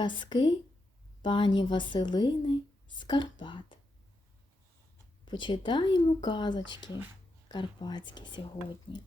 Казки пані Василини з Карпат. Почитаємо казочки карпатські сьогодні.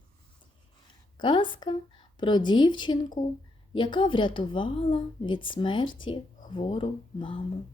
Казка про дівчинку, яка врятувала від смерті хвору маму.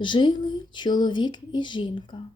Жили чоловік і жінка,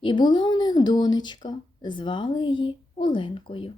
і була у них донечка, звали її Оленкою.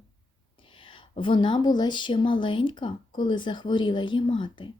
Вона була ще маленька, коли захворіла її мати.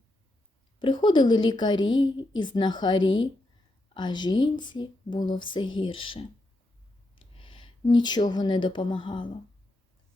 Приходили лікарі і знахарі, а жінці було все гірше. Нічого не допомагало.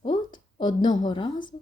От одного разу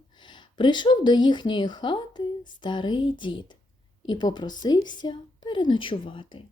прийшов до їхньої хати старий дід і попросився переночувати.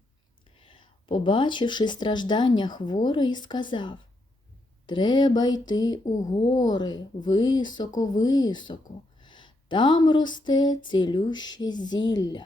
Побачивши страждання хворої, сказав Треба йти у гори високо-високо. Там росте цілюще зілля.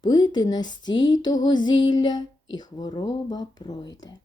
Пити настій того зілля, і хвороба пройде.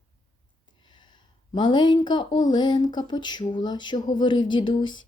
Маленька Оленка почула, що говорив дідусь,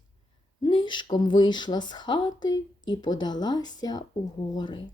нишком вийшла з хати і подалася у гори,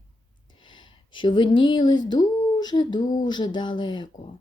що виднілись дуже-дуже далеко.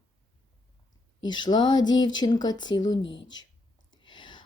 Ішла дівчинка цілу ніч.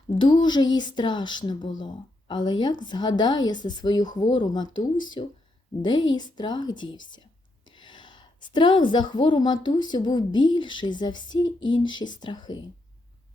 Дуже їй страшно було, але як згадає за свою хвору матусю, де їй страх дівся. Страх за хвору матусю був більший за всі інші страхи.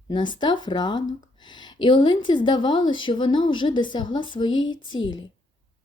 Настав ранок, і Оленці здавалось, що вона вже досягла своєї цілі.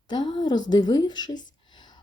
Та, роздивившись,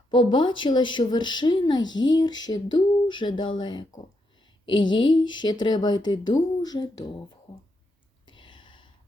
побачила, що вершина гір ще дуже далеко, і їй ще треба йти дуже довго.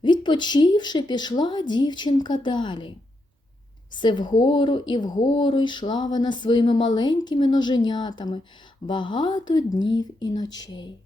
Відпочивши, пішла дівчинка далі. Все вгору і вгору йшла вона своїми маленькими ноженятами багато днів і ночей.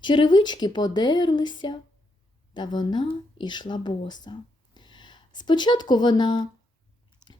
Черевички подерлися, та вона йшла боса. Спочатку вона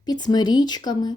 під смирічками,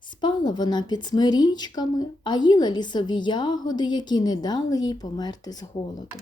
спала вона під смирічками, а їла лісові ягоди, які не дали їй померти з голоду.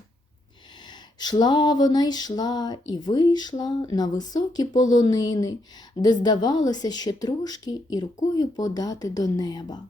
Йшла вона йшла і вийшла на високі полонини, де здавалося ще трошки і рукою подати до неба.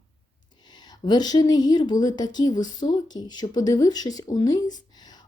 Вершини гір були такі високі, що, подивившись униз,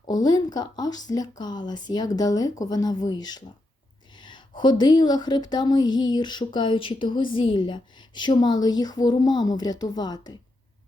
Оленка аж злякалась, як далеко вона вийшла. Ходила хребтами гір, шукаючи того зілля, що мало її хвору маму врятувати,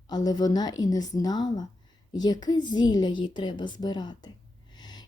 але вона і не знала, яке зілля їй треба збирати.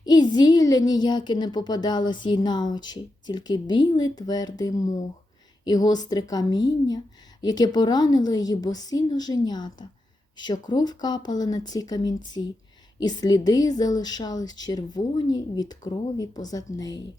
І зілля ніяке не попадалось їй на очі, тільки білий твердий мох і гостре каміння, яке поранило її босі ноженята, що кров капала на ці камінці, і сліди залишались червоні від крові позад неї.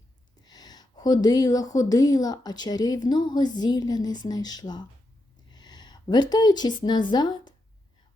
Ходила, ходила, а чарівного зілля не знайшла. Вертаючись назад,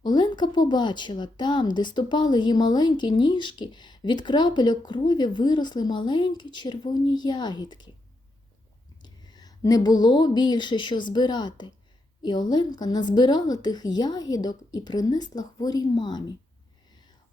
Оленка побачила там, де ступали її маленькі ніжки, від крапельок крові виросли маленькі червоні ягідки. Не було більше що збирати, і Оленка назбирала тих ягідок і принесла хворій мамі.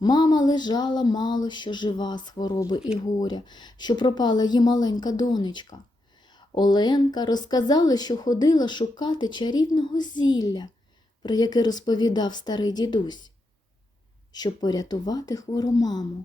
Мама лежала мало що жива з хвороби і горя, що пропала її маленька донечка. Оленка розказала, що ходила шукати чарівного зілля, про яке розповідав старий дідусь, щоб порятувати хвору маму,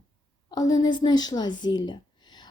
але не знайшла зілля,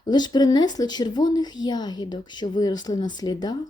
лиш принесла червоних ягідок, що виросли на слідах,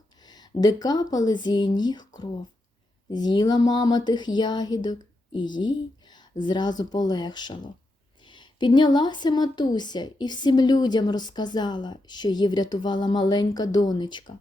де капали з її ніг кров. З'їла мама тих ягідок, і їй зразу полегшало. Піднялася матуся і всім людям розказала, що її врятувала маленька донечка.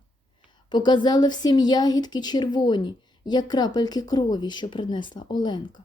Показала всім ягідки червоні, як крапельки крові, що принесла Оленка.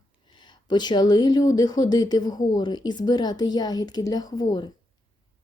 Почали люди ходити в гори і збирати ягідки для хворих.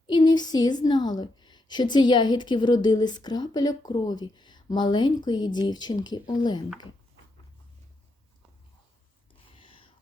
І не всі знали, що ці ягідки вродили з крапельок крові маленької дівчинки Оленки.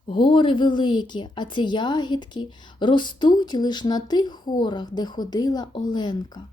Гори великі, а ці ягідки ростуть лише на тих горах, де ходила Оленка.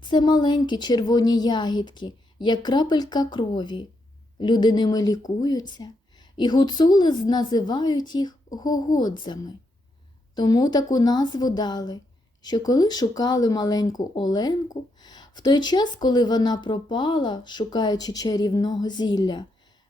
Це маленькі червоні ягідки, як крапелька крові. Люди ними лікуються, і гуцули називають їх гогодзами. Тому таку назву дали, що коли шукали маленьку Оленку, В той час, коли вона пропала, шукаючи чарівного зілля,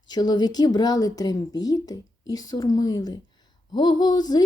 чоловіки брали трембіти і сурмили. Гогози,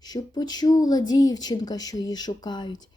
щоб почула дівчинка, що її шукають,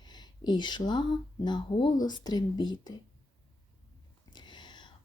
і йшла на голос трембіти.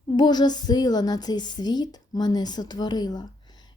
Божа сила на цей світ мене сотворила,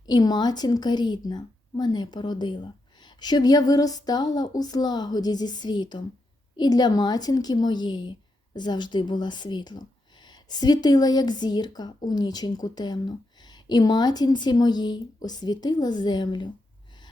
і матінка рідна мене породила, щоб я виростала у злагоді зі світом, і для матінки моєї завжди була світлом. Світила, як зірка у ніченьку темну, і матінці моїй освітила землю.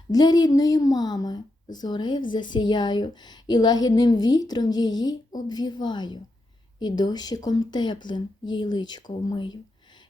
Для рідної мами зорев засіяю, і лагідним вітром її обвіваю, і дощиком теплим їй личко вмию,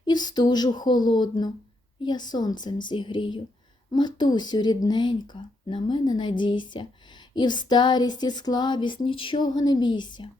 і в стужу холодну я сонцем зігрію. Матусю рідненька, на мене надійся, і в старість, і слабість нічого не бійся.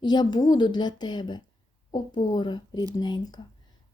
Я буду для тебе, опора рідненька,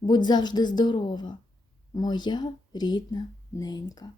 будь завжди здорова, моя рідна ненька.